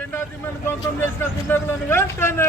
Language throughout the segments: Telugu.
జెండా దిమ్మను ధ్వంసం చేసిన దుండగులను వెంటనే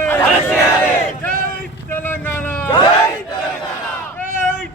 జై తెలంగాణ! జై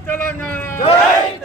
తెలంగాణ. కేసీఆర్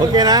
ఓకేనా?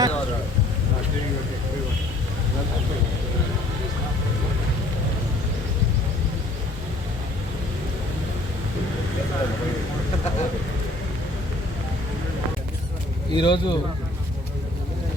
ఈరోజు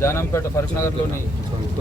జానంపేట ఫరూక్ నగర్లోని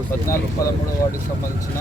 పద్నాలుగు పదమూడు వార్డుకి సంబంధించిన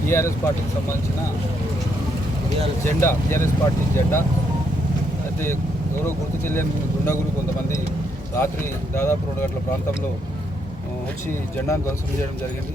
టీఆర్ఎస్ పార్టీకి సంబంధించిన జెండా టీఆర్ఎస్ పార్టీ జెండా అయితే ఎవరో గుర్తు తెలియని గుండాగురు కొంతమంది రాత్రి దాదాపు రెండు గంటల ప్రాంతంలో వచ్చి జెండాను ధ్వంసం చేయడం జరిగింది.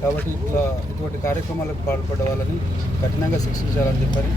కాబట్టి ఇట్లా ఇటువంటి కార్యక్రమాలకు పాల్పడ్డ వాళ్ళని కఠినంగా శిక్షించాలని చెప్పని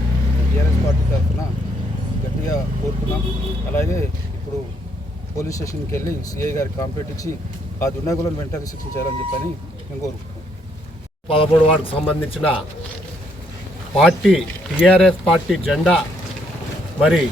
టీఆర్ఎస్ పార్టీ తరఫున గట్టిగా కోరుకున్నాం అలాగే ఇప్పుడు పోలీస్ స్టేషన్కి వెళ్ళి సిఐ గారికి కాంప్లైంట్ ఇచ్చి ఆ దుండగులను వెంటనే శిక్షించాలని చెప్పని మేము కోరుకుంటున్నాం. పదమూడు వారికి సంబంధించిన పార్టీ టీఆర్ఎస్ పార్టీ జెండా మరి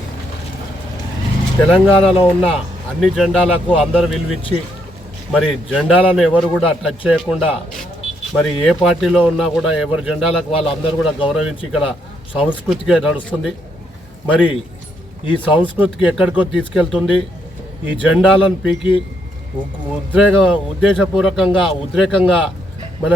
తెలంగాణలో ఉన్న అన్ని జెండాలకు అందరు విలువిచ్చి మరి జెండాలను ఎవరు కూడా టచ్ చేయకుండా మరి ఏ పార్టీలో ఉన్నా కూడా ఎవరి జెండాలకు వాళ్ళు అందరూ కూడా గౌరవించి ఇక్కడ సంస్కృతిగా నడుస్తుంది. మరి ఈ సంస్కృతికి ఎక్కడికో తీసుకెళ్తుంది. ఈ జెండాలను పీకి ఉద్రేక ఉద్దేశపూర్వకంగా ఉద్రేకంగా మన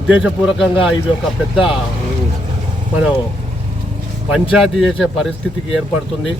ఉద్దేశపూర్వకంగా ఇది ఒక పెద్ద మనం పంచాయతీ చేసే పరిస్థితికి ఏర్పడుతుంది.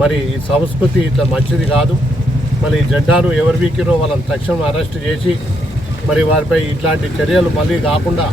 మరి ఈ సంస్కృతి ఇట్లా మంచిది కాదు. మరి జెండాను ఎవరు వీకిరో వాళ్ళని తక్షణం అరెస్ట్ చేసి మరి వారిపై ఇట్లాంటి చర్యలు మళ్ళీ కాకుండా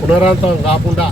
పునరావృతం కాకుండా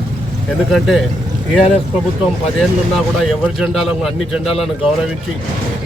ఎందుకంటే టీఆర్ఎస్ ప్రభుత్వం పదేళ్ళు ఉన్నా కూడా ఎవరి జెండాలను అన్ని జెండాలను గౌరవించి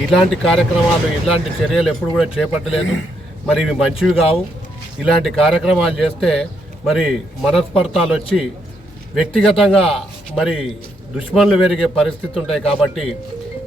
ఇలాంటి కార్యక్రమాలు ఇలాంటి చర్యలు ఎప్పుడు కూడా చేపట్టలేదు. మరి ఇవి మంచివి కావు. ఇలాంటి కార్యక్రమాలు చేస్తే మరి మనస్పర్ధాలు వచ్చి వ్యక్తిగతంగా మరి దుష్మన్లు పెరిగే పరిస్థితి ఉంటాయి కాబట్టి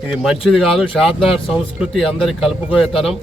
ఇది మంచిది కాదు. షాద్నగర్ సంస్కృతి అందరి కలుపుకోయేతనం.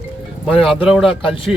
మనం అందరం కూడా కలిసి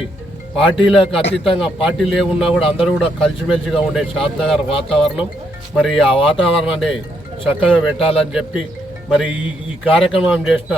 పార్టీలకు అతీతంగా పార్టీలు ఏమున్నా కూడా అందరూ కూడా కలిసిమెలిసిగా ఉండే షాద్నగర్ వాతావరణం. మరి ఆ వాతావరణాన్ని చక్కగా పెట్టాలని చెప్పి మరి ఈ ఈ కార్యక్రమం చేసిన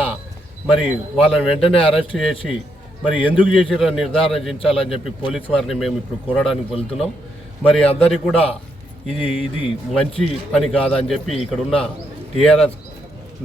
మరి వాళ్ళని వెంటనే అరెస్ట్ చేసి మరి ఎందుకు చేసిరో నిర్ధారించాలని చెప్పి పోలీస్ వారిని మేము ఇప్పుడు కోరడానికి వెళ్తున్నాం. మరి అందరికీ కూడా ఇది ఇది మంచి పని కాదని చెప్పి ఇక్కడున్న టీఆర్ఎస్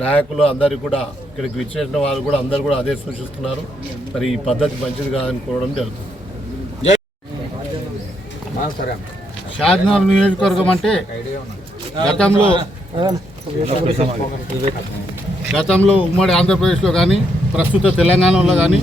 నాయకులు అందరికీ కూడా ఇక్కడికి విచ్చేసిన వాళ్ళు కూడా అందరూ కూడా అదే సూచిస్తున్నారు. మరి ఈ పద్ధతి మంచిది కాదని కోరడం జరుగుతుంది. షాద్నగర్ నియోజకవర్గం అంటే గతంలో గతంలో ఉమ్మడి ఆంధ్రప్రదేశ్లో కానీ ప్రస్తుత తెలంగాణలో కానీ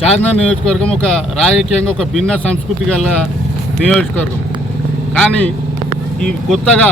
షాద్నగర్ నియోజకవర్గం ఒక రాజకీయంగా ఒక భిన్న సంస్కృతి గల నియోజకవర్గం. కానీ ఈ కొత్తగా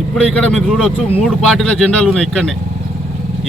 ఇప్పుడు ఇక్కడ మీరు చూడవచ్చు మూడు పార్టీల జెండాలు ఉన్నాయి ఇక్కడనే.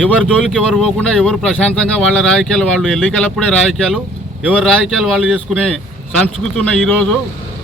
ఎవరి జోలికి ఎవరు పోకుండా ఎవరు ప్రశాంతంగా వాళ్ళ రాజకీయాలు వాళ్ళు ఎన్నికలప్పుడే రాజకీయాలు ఎవరి రాజకీయాలు వాళ్ళు చేసుకునే సంస్కృతి ఉన్న ఈరోజు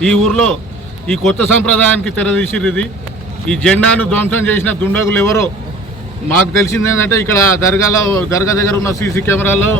ఈ ఊర్లో ఈ కొత్త సంప్రదాయానికి తెరదీసిరు ఇది. ఈ జెండాను ధ్వంసం చేసిన దుండగులు ఎవరో? మాకు తెలిసింది ఏంటంటే ఇక్కడ దర్గాలో దర్గా దగ్గర ఉన్న సీసీ కెమెరాలో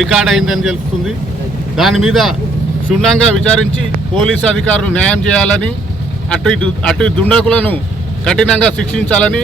రికార్డ్ అయిందని తెలుస్తుంది. దాని మీద క్షుణ్ణంగా విచారించి పోలీసు అధికారులు న్యాయం చేయాలని అటు ఇటు అటు ఇటు దుండగులను కఠినంగా శిక్షించాలని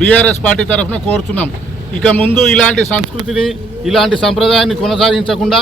బీఆర్ఎస్ పార్టీ తరఫున కోరుతున్నాం. ఇక ముందు ఇలాంటి సంస్కృతిని ఇలాంటి సంప్రదాయాన్ని కొనసాగించకుండా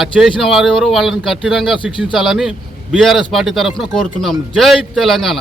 ఆ చేసిన వారు ఎవరు వాళ్ళని కఠినంగా శిక్షించాలని బీఆర్ఎస్ పార్టీ తరఫున కోరుతున్నాం. జై తెలంగాణ!